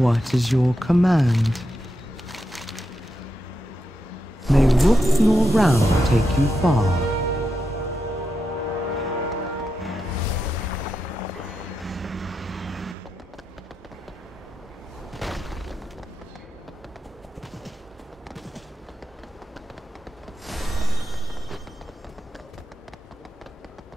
What is your command? May rook nor round take you far.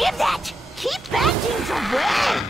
Give that! Keep bad things away!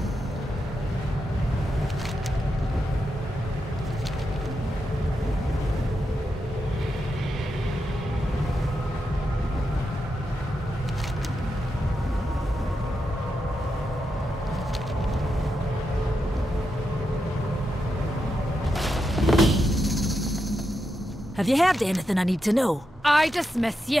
Have you heard anything I need to know? I dismiss you.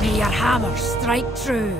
May your hammer strike true.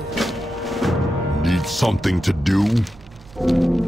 Need something to do?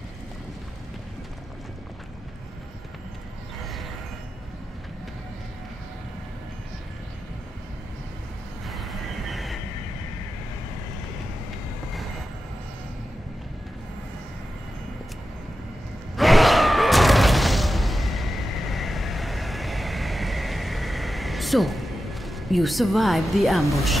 You survived the ambush.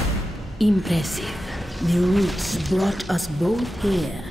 Impressive. The roots brought us both here.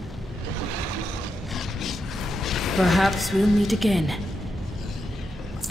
Perhaps we'll meet again.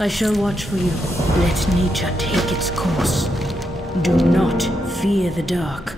I shall watch for you. Let nature take its course. Do not fear the dark.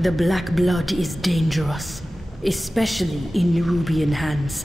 The black blood is dangerous, especially in Nerubian hands.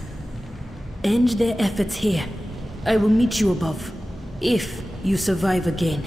End their efforts here. I will meet you above, if you survive again.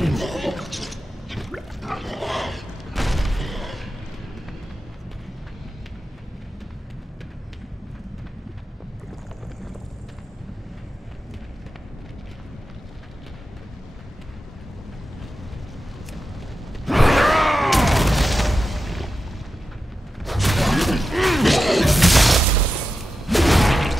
Nothing.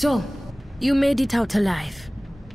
So, you made it out alive.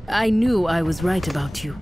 I knew I was right about you.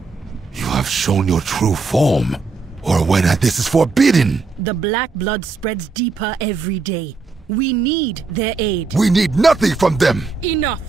You have shown your true form. Or when this is forbidden. The Black Blood spreads deeper every day. We need their aid. We need nothing from them. Enough!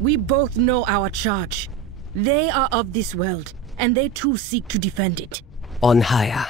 We both know our charge. They are of this world, and they too seek to defend it. On higher.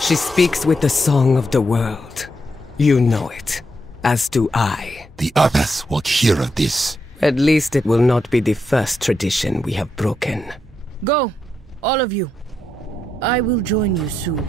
She speaks with the song of the world. You know it, as do I. The others will hear of this. At least it will not be the first tradition we have broken. Go, all of you. I will join you soon.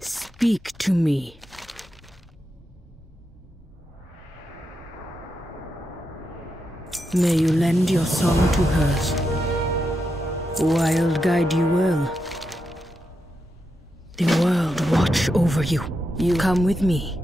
Speak to me. May you lend your song to hers. Wild guide you well. The world watch over you. You come with me.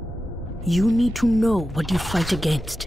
You need to know what you fight against.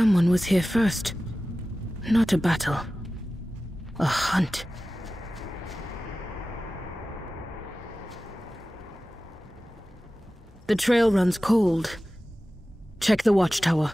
Someone was here first. Not a battle. A hunt. The trail runs cold. Check the watchtower.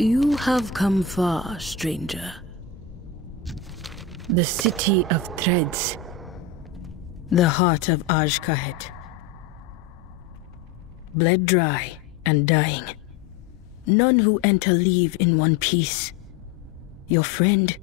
You have come far, stranger. The city of threads. The heart of Azj-Kahet. Bled dry and dying. None who enter leave in one piece. Your friend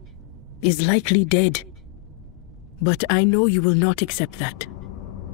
is likely dead. But I know you will not accept that.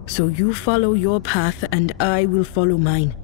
So you follow your path and I will follow mine.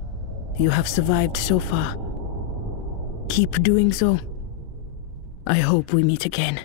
You have survived so far. Keep doing so. I hope we meet again.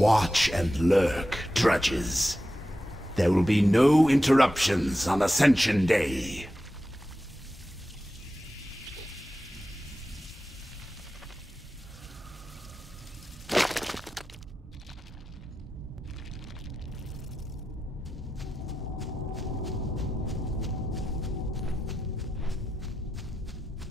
Watch and lurk, drudges. There will be no interruptions on Ascension Day.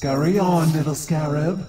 Scurry on, little scarab.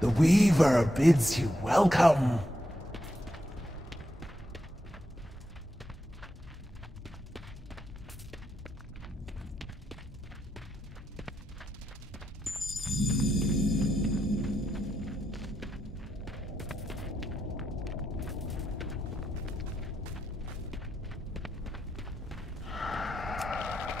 The Weaver bids you welcome.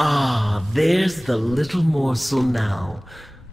Ah, there's the little morsel now.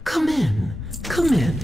Come in, come in.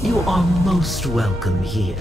You are most welcome here.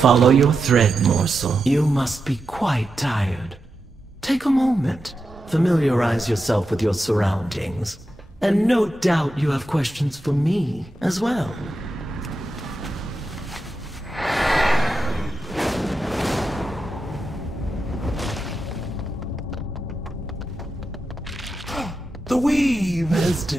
Follow your thread, morsel. You must be quite tired. Take a moment, familiarize yourself with your surroundings, and no doubt you have questions for me as well.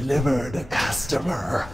Delivered a customer.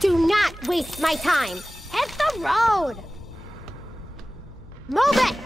Do not waste my time. Hit the road. Move it.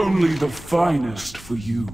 Only the finest for you.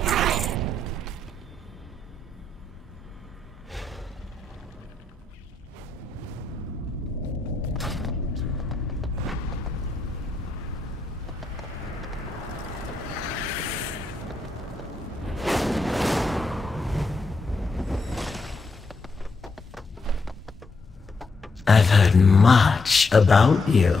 Heard much about you.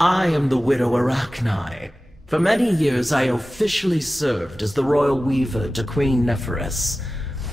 I am the Widow Arachni. For many years, I officially served as the Royal Weaver to Queen Neferis.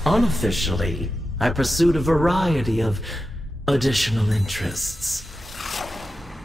Unofficially, I pursued a variety of additional interests.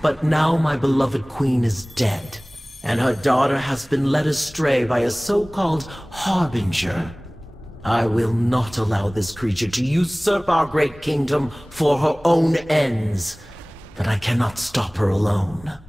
But now my beloved queen is dead, and her daughter has been led astray by a so-called Harbinger. I will not allow this creature to usurp our great kingdom for her own ends, but I cannot stop her alone.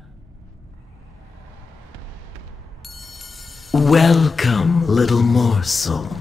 Welcome, little morsel.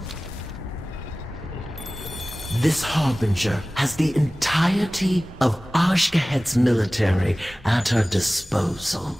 This Harbinger has the entirety of Azj-Kahet's military at her disposal.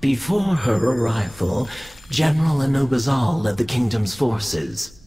Before her arrival, General Anub'azal led the kingdom's forces.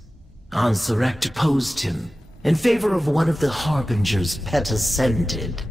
Ansurek deposed him in favor of one of the Harbinger's pet ascended.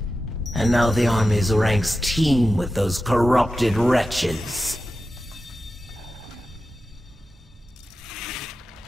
And now the army's ranks teem with those corrupted wretches.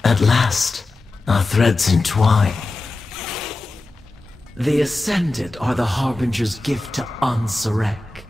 At last, our threads entwine. The Ascended are the Harbinger's gift to Ansurek,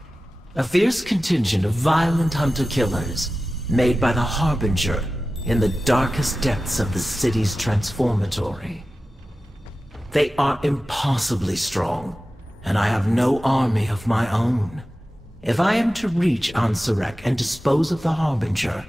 a fierce contingent of violent hunter-killers made by the Harbinger in the darkest depths of the city's transformatory. They are impossibly strong, and I have no army of my own. If I am to reach Ansurek and dispose of the Harbinger,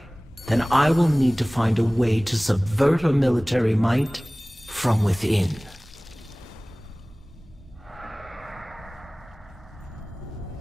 then I will need to find a way to subvert her military might from within.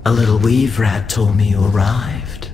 A little weave rat told me you arrived.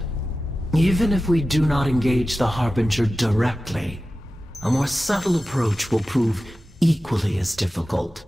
Even if we do not engage the Harbinger directly, a more subtle approach will prove equally as difficult.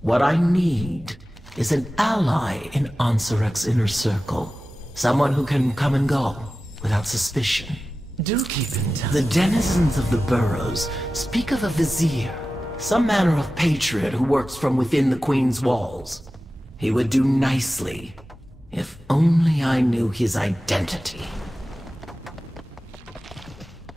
What I need is an ally in Ansurek's inner circle. Someone who can come and go without suspicion. Do keep in touch. The denizens of the burrows speak of a vizier, some manner of patriot who works from within the Queen's walls. He would do nicely, if only I knew his identity.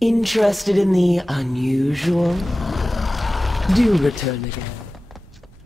Interested in the unusual? Do return again.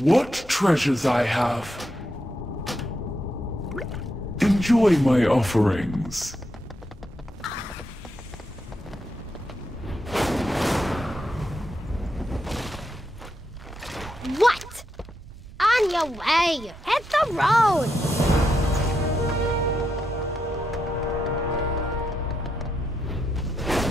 What treasures I have. Enjoy my offerings. What? On your way. Hit the road.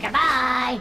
Goodbye.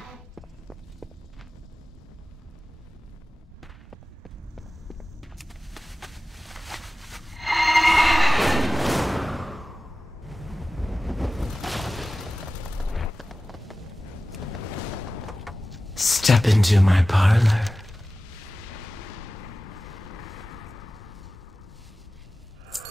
Step into my parlor.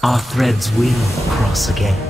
Our threads will cross again.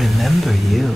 Remember you.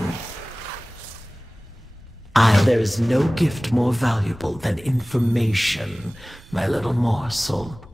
I, there is no gift more valuable than information, my little morsel.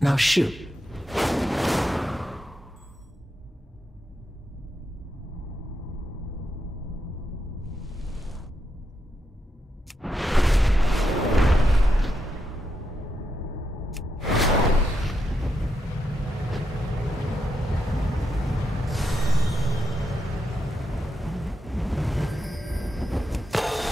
Now shoot.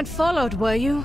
Weren't followed, were you?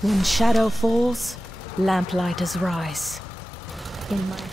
When shadow falls, lamplighters rise. In my heart.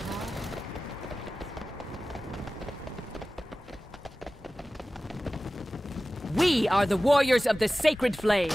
We are the warriors of the sacred flame.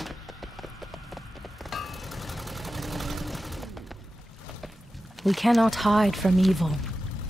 We cannot hide from evil.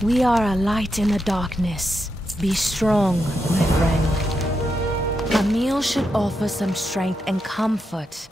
We are a light in the darkness. Be strong, my friend. A meal should offer some strength and comfort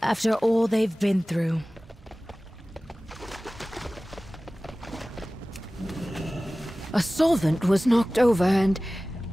after all they've been through. A solvent was knocked over and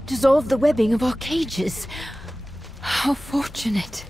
dissolved the webbing of our cages. How fortunate.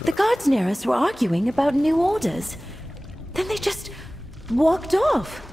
The guards near us were arguing about new orders. Then they just walked off.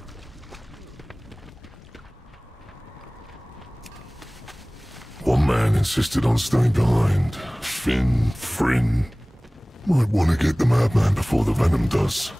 One man insisted on staying behind. Finn, Fryn. Might want to get the madman before the venom does.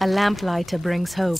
A lamplighter brings hope.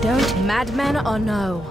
Don't madman or no.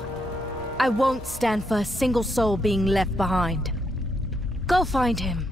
I won't stand for a single soul being left behind. Go find him.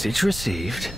Message received.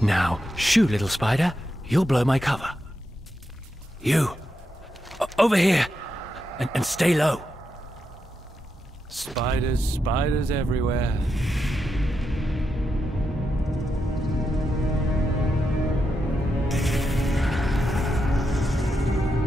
Now, shoo, little spider. You'll blow my cover. You. Over here. And, and stay low. Spiders, spiders everywhere.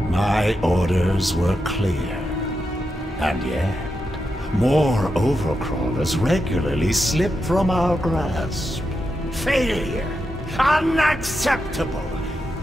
My orders were clear. And yet, more overcrawlers regularly slip from our grasp. Failure! Unacceptable!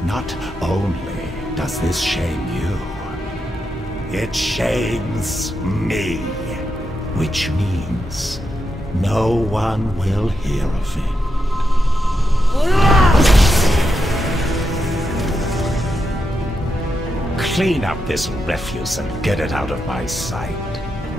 Not only does this shame you, it shames me. Which means no one will hear of it. Clean up this refuse and get it out of my sight.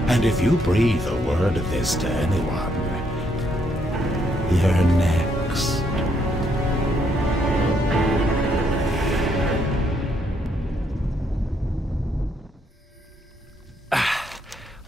And if you breathe a word of this to anyone, you're next.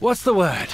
What's the word?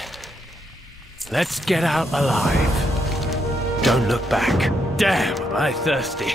Let's get out alive. Don't look back. Damn, am I thirsty.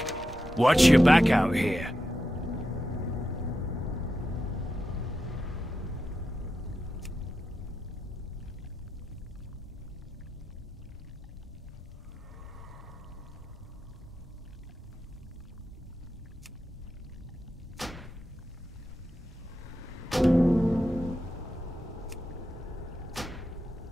Watch your back out here.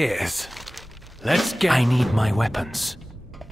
I'm ears. Let's get. I need my weapons.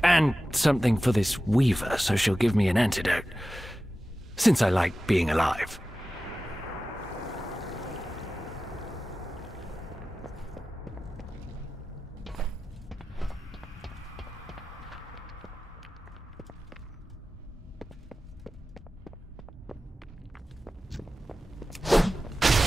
And something for this Weaver so she'll give me an antidote. Since I like being alive.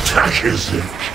Tackism!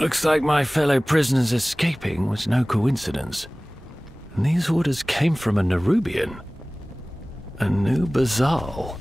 Looks like my fellow prisoners escaping was no coincidence. And these orders came from a Nerubian. Anub'azal.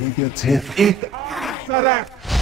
Negative. It. Cut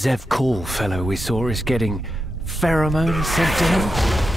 Zevkal fellow we saw is getting pheromones sent to him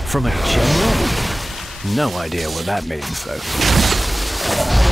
from a general. No idea what that means, though.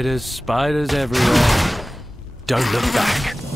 Spiders, spiders everywhere. Don't look back.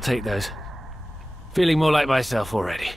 I'll take those. Feeling more like myself already.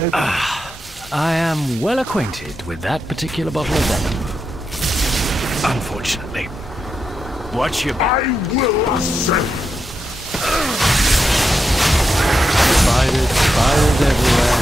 Thread! Ah, I am well acquainted with that particular bottle of venom. Unfortunately. Watch your back. I will ascend! Spiders, spiders everywhere.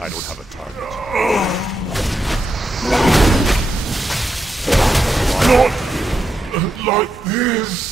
I don't have a target. Not like this.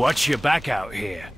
Watch your back out here.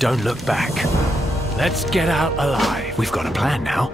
Don't look back. Let's get out alive. We've got a plan now.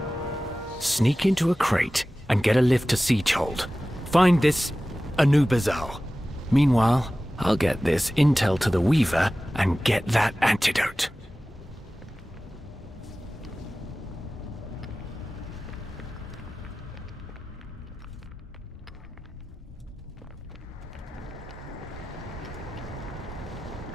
Sneak into a crate and get a lift to Sieghold. Find this Anub'azal. Meanwhile, I'll get this intel to the Weaver and get that antidote.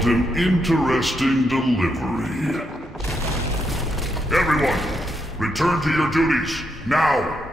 What an interesting delivery. Everyone, return to your duties, now!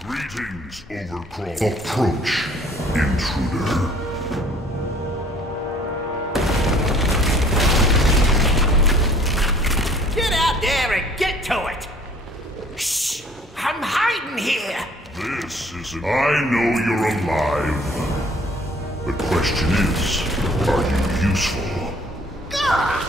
Greetings, Overcrawl. Approach, intruder. Get out there and get to it! Shh! I'm hiding here! This is an... I know you're alive. The question is, are you useful? Ugh!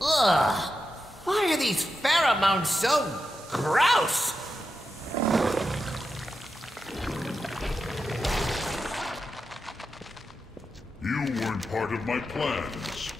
Ugh! Why are these pheromones so gross? You weren't part of my plans.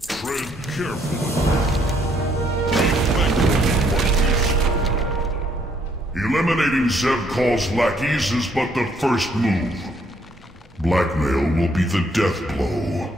Tread carefully. Eliminating Zevkal's lackeys is but the first move. Blackmail will be the death blow.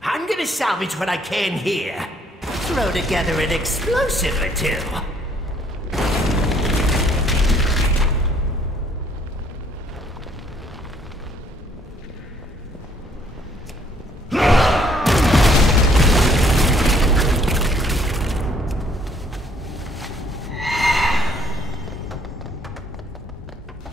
I'm gonna salvage what I can here. Throw together an explosive or two.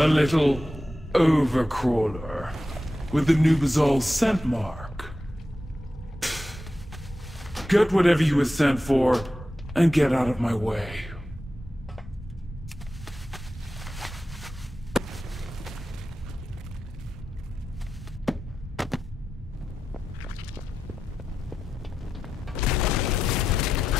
A little overcrawler with the Anub'azal scent mark. Get whatever you were sent for and get out of my way.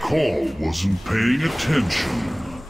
Call wasn't paying attention.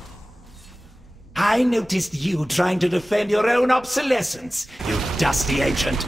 I noticed you trying to defend your own obsolescence, you dusty ancient.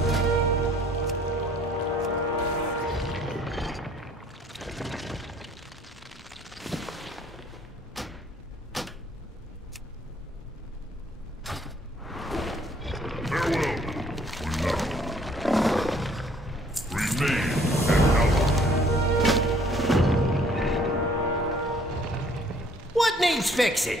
Needs fixing?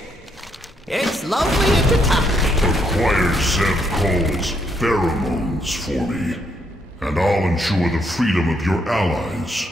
It's lovely at the top. Acquire Zev Cole's pheromones for me, and I'll ensure the freedom of your allies.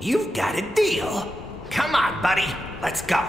You've got a deal. Come on, buddy. Let's go.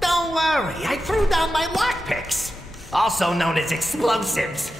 Don't worry, I threw down my lockpicks, also known as explosives.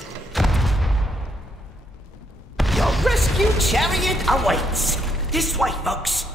Your rescue chariot awaits. This way, folks.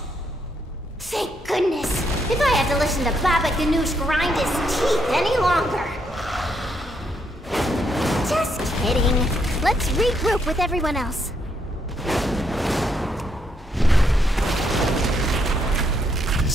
Thank goodness. If I had to listen to Baba Ganoush grind his teeth any longer. Just kidding. Let's regroup with everyone else.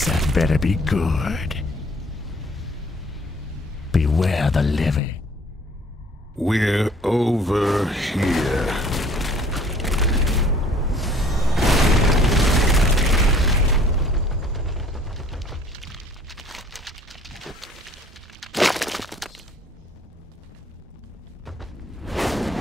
That better be good. Beware the living. We're over here.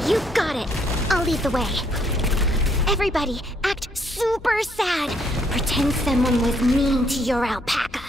You got it. I'll lead the way. Everybody, act super sad. Pretend someone was mean to your alpaca.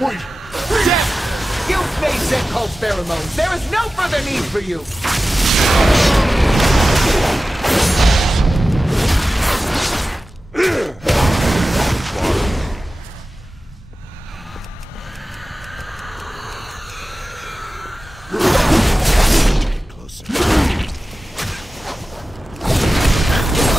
Wait! Death! Zevkal's pheromones. There is no further need for you.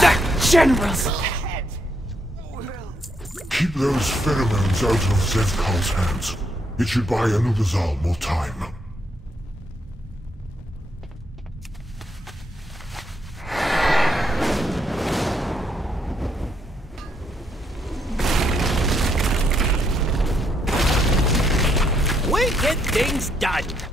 That generous! Keep those pheromones out of Zevkal's hands. It should buy Anub'azal more time.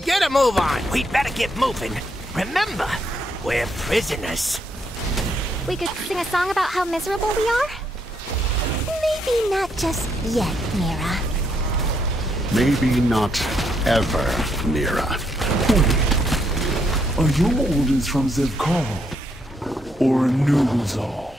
Get a move on. We'd better get moving. Remember, we're prisoners. We could sing a song about how miserable we are? Maybe not just yet, Mira. Maybe not ever, Mira. Are your orders from Zevkal? Or Anub'azal?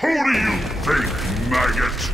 Who do you think, maggot?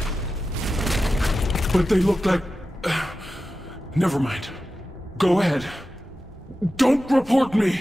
But they look like... Uh, never mind. Go ahead. Don't report me!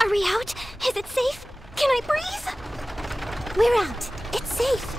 Are we out? Is it safe? Can I breathe? We're out. It's safe.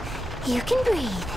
You can breathe.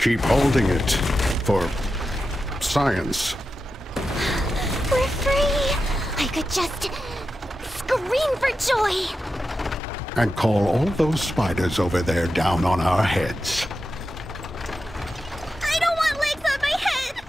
Keep holding it. For science. We're free. I could just scream for joy. And call all those spiders over there down on our heads. I don't want legs on my head.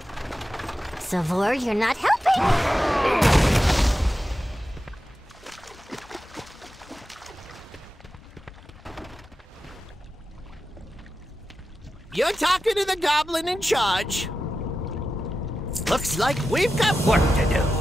Savor, you're not helping. You're talking to the goblin in charge. Looks like we've got work to do.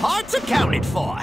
Parts accounted for.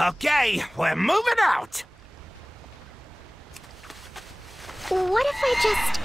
Okay, we're moving out. What if I just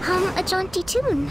hum a jaunty tune?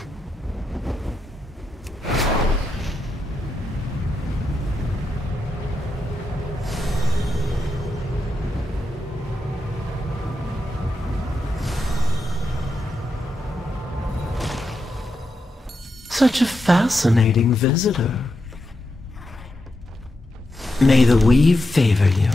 Such a fascinating visitor. May the weave favor you.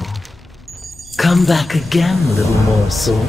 Come back again, little morsel.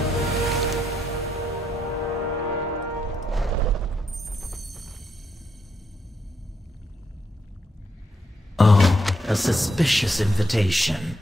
Oh, a suspicious invitation.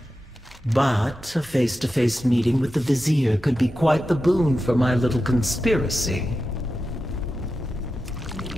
But a face-to-face meeting with the Vizier could be quite the boon for my little conspiracy.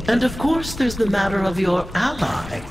And of course there's the matter of your ally.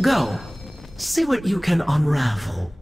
Go, see what you can unravel.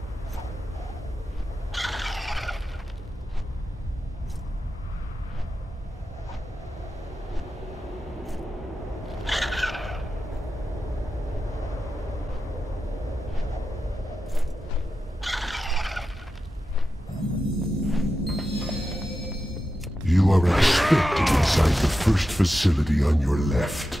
You are expected inside the first facility on your left.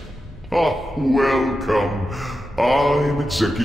Ah, welcome.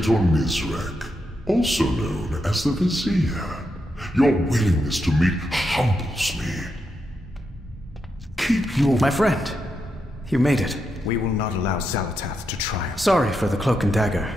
I'm Executor also known as the Vizier. Your willingness to meet humbles me. Keep your... My friend, you made it. We will not allow Xal'atath to triumph. Sorry for the cloak and dagger.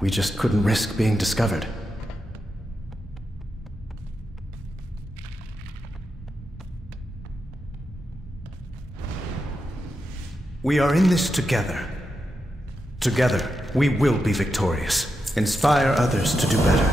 We just couldn't risk being discovered. We are in this together. Together, we will be victorious. Inspire others to do better.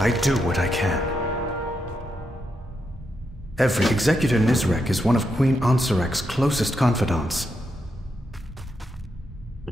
I do what I can. Every Executor Nizrek is one of Queen Ansurek's closest confidants.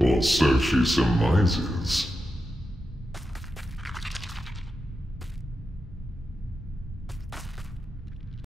Or so she surmises.